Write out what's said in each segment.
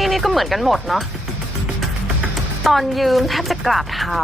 มือนกันหมดเนาะตอนยืมแทบจะกราบเท้า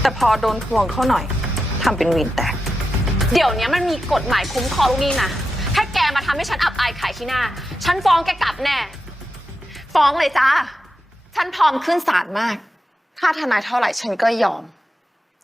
แต่พอโดนทวงเข้าหน่อยทำเป็นวีนแตก เดี๋ยวนี้มันมีกฎหมายคุ้มครองลูกหนี้นะ ถ้าแกมาทำให้ฉันอับอายขายขี้หน้า ฉันฟ้องแกกลับแน่ ฟ้องเลยจ้า ฉันพร้อมขึ้นศาลมาก ค่าทนายเท่าไหร่ฉันก็ยอม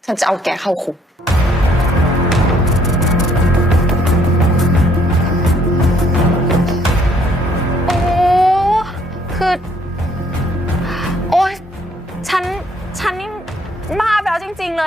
ฉันจะเอาแกเข้าคุก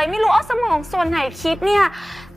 ไม่รู้เอาสมองส่วนไหนคิดเนี่ย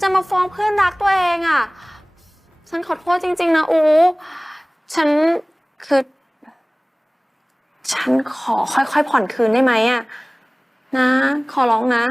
จะมาฟ้องเพื่อนรักตัวเองอะ่ะ ฉันขอโทษจริง ๆ นะอู ฉันคือ ฉันขอค่อยๆผ่อนคืนได้ไหมอะ่ะ นะ ขอร้องนะ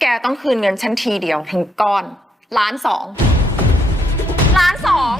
แกต้องคืนเงินฉันทีเดียวทั้งก้อนล้านสองล้านสอง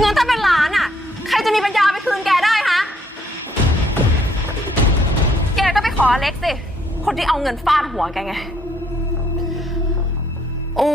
เงินถ้าเป็นล้านอะ ใครจะมีปัญญาไปคืนแกได้ฮะแกก็ไปขออเล็กสิ คนที่เอาเงินฟาดหัวแกไง โอ้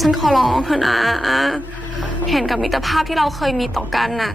ฉันขอร้องเถอะนะ เห็นกับมิตรภาพที่เราเคยมีต่อกันน่ะ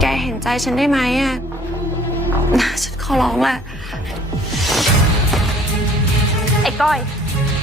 แกเห็นใจฉันได้ไหมอะ ฉันขอร้องแหละ ไอ้ก้อย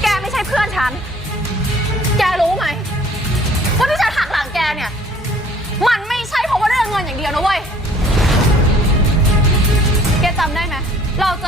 แกไม่ใช่เพื่อนฉัน แกรู้ไหม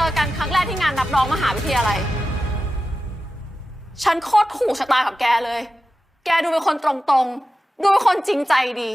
อกันครั้งแรกที่งานนับน้องมหาวิทยาลัย ฉันโคตรถูกชะตากับแกเลย แกดูเป็นคนตรงๆ ดูเป็นคนจริงใจดี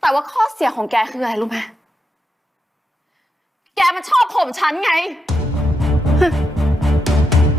แต่ว่าข้อเสียของแกคืออะไรรู้ไหม แกมันชอบข่มฉันไง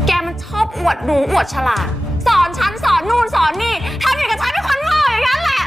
แกมันชอบอวดรู้อวดฉลาด สอนฉันสอนนู่นสอนนี่ทำอย่างกับฉันเป็นคนโง่อย่างนั้นแหละ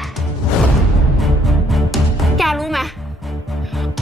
แกรู้ไหม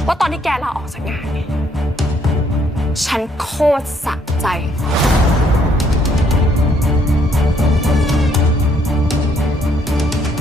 ว่าตอนที่แกลาออกจากงานเนี่ย ฉันโคตรสะใจ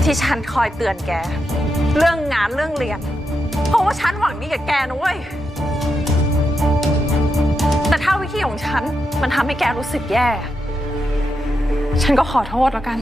ที่ฉันคอยเตือนแก เรื่องงานเรื่องเรียน เพราะว่าฉันหวังดีกับแกนะเว้ย แต่ถ้าวิธีของฉันมันทำให้แกรู้สึกแย่ ฉันก็ขอโทษแล้วกัน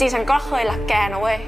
ริงๆ ฉันก็เคยรักแกนะเว้ย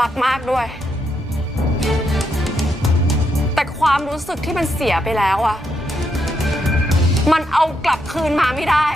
รักมากด้วย แต่ความรู้สึกที่มันเสียไปแล้วอะมันเอากลับคืนมาไม่ได้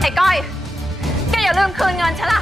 ไอ้ก้อย แกอย่าลืมคืนเงินฉันล่ะ